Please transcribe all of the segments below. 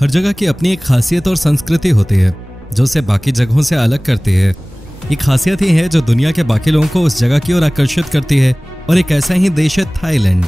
हर जगह की अपनी एक खासियत और संस्कृति होती है, जो उसे बाकी जगहों से अलग करती है। ये खासियत ही है जो दुनिया के बाकी लोगों को उस जगह की ओर आकर्षित करती है, और एक ऐसा ही देश है थाईलैंड।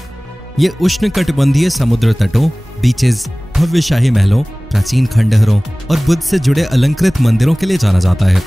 ये उष्ण कटिबंधीय समुद्र तटों, बीचेस भव्य शाही महलों, प्राचीन खंडहरों और बुद्ध से जुड़े अलंकृत मंदिरों के लिए जाना जाता है।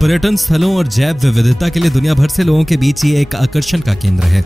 पर्यटन स्थलों और जैव विविधता के लिए दुनिया भर से लोगों के बीच ये एक आकर्षण का केंद्र है।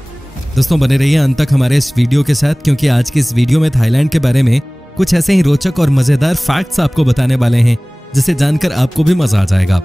दोस्तों, बने रहिए अंत तक हमारे इस वीडियो के साथ, क्योंकि आज की इस वीडियो में थाईलैंड के बारे में कुछ ऐसे ही रोचक और मज़ेदार फैक्ट्स आपको बताने वाले हैं, जिसे जानकर आपको भी मज़ा आ जाएगा।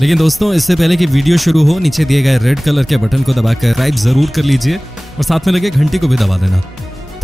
लेकिन दोस्तों, इससे पहले कि वीडियो शुरू हो, नीचे दिए गए रेड कलर के बटन को दबाकर राइट ज़रूर कर लीजिए और साथ में लगे घंटी को भी दबा देना।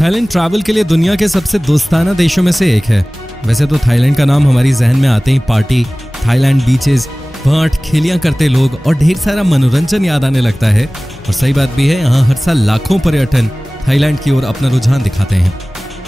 थाईलैंड ट्रैवल के लिए दुनिया के सबसे दोस्ताना देशों में से एक है। वैसे तो थाईलैंड का नाम हमारी जहन में आते ही पार्टी थाईलैंड बीचेस भाट खेलियाँ करते लोग और ढेर सारा मनोरंजन याद आने लगता है। और सही बात भी है, यहाँ हर साल लाखों पर्यटन थाईलैंड की ओर अपना रुझान दिखाते हैं।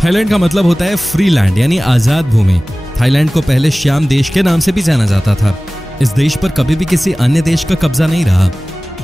थाईलैंड का मतलब होता है फ्री लैंड, यानी आज़ाद भूमि। थाईलैंड को पहले श्याम देश के नाम से भी जाना जाता था। इस देश पर कभी भी किसी अन्य देश का कब्जा नहीं रहा।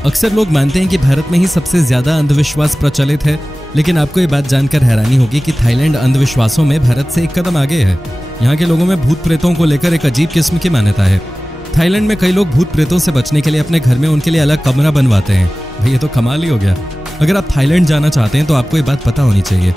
अक्सर लोग मानते हैं कि भारत में ही सबसे ज़्यादा अंधविश्वास प्रचलित है, लेकिन आपको ये बात जानकर हैरानी होगी कि थाईलैंड अंधविश्वासों में भारत से एक कदम आगे है। यहाँ के लोगों में भूत प्रेतों को लेकर एक अजीब किस्म की मान्यता है। थाईलैंड में कई लोग भूत प्रेतों से बचने के लिए अपने घर में उनके लिए अलग कमरा बनवाते हैं। भाई, ये तो कमाल ही हो गया। अगर आप थाईलैंड जाना चाहते हैं तो आपको ये बात पता होनी चाहिए।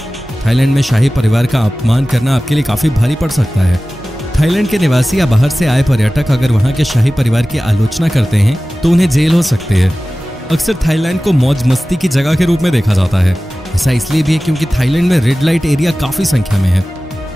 थाईलैंड में शाही परिवार का अपमान करना आपके लिए काफ़ी भारी पड़ सकता है। थाईलैंड के निवासी या बाहर से आए पर्यटक अगर वहाँ के शाही परिवार की आलोचना करते हैं तो उन्हें जेल हो सकती है। अक्सर थाईलैंड को मौज मस्ती की जगह के रूप में देखा जाता है। ऐसा इसलिए भी है क्योंकि थाईलैंड में रेड लाइट एरिया काफ़ी संख्या में है।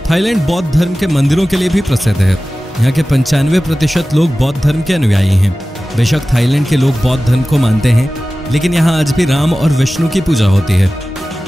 थाईलैंड बौद्ध धर्म के मंदिरों के लिए भी प्रसिद्ध है। यहाँ के पंचानवे प्रतिशत लोग बौद्ध धर्म के अनुयायी हैं। बेशक थाईलैंड के लोग बौद्ध धर्म को मानते हैं लेकिन यहाँ आज भी राम और विष्णु की पूजा होती है।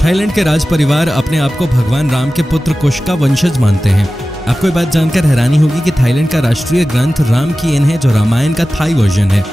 थाईलैंड के राज परिवार अपने आप को भगवान राम के पुत्र कुश का वंशज मानते हैं। आपको ये बात जानकर हैरानी होगी कि थाईलैंड का राष्ट्रीय ग्रंथ राम की एन है, जो रामायण का थाई वर्जन है।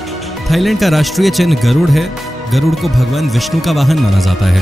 थाईलैंड का राष्ट्रीय चिन्ह गरुड़ है। गरुड़ को भगवान विष्णु का वाहन माना जाता है।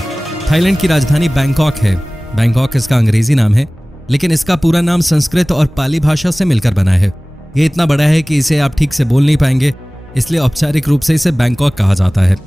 थाईलैंड की राजधानी बैंकॉक है। बैंकॉक इसका अंग्रेज़ी नाम है, लेकिन इसका पूरा नाम संस्कृत और पाली भाषा से मिलकर बना है। ये इतना बड़ा है कि इसे आप ठीक से बोल नहीं पाएँगे, इसलिए औपचारिक रूप से इसे बैंकॉक कहा जाता है।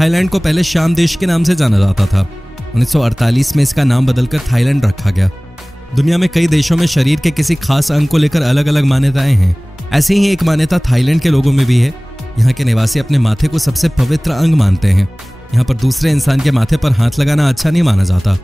थाईलैंड को पहले श्याम देश के नाम से जाना जाता था। 1948 में इसका नाम बदलकर थाईलैंड रखा गया। दुनिया में कई देशों में शरीर के किसी खास अंग को लेकर अलग अलग मान्यताएँ हैं। ऐसी ही एक मान्यता थाईलैंड के लोगों में भी है। यहाँ के निवासी अपने माथे को सबसे पवित्र अंग मानते हैं। यहाँ पर दूसरे इंसान के माथे पर हाथ लगाना अच्छा नहीं माना जाता।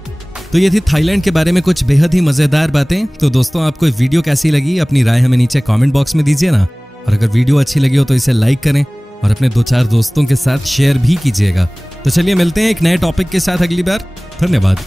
तो ये थी थाईलैंड के बारे में कुछ बेहद ही मज़ेदार बातें। तो दोस्तों, आपको वीडियो कैसी लगी? अपनी राय हमें नीचे कॉमेंट बॉक्स में दीजिए ना। और अगर वीडियो अच्छी लगी हो तो इसे लाइक करें। और अपने दो चार दोस्तों के साथ शेयर भी कीजिएगा। तो चलिए मिलते हैं एक नए टॉपिक के साथ अगली बार। धन्यवाद।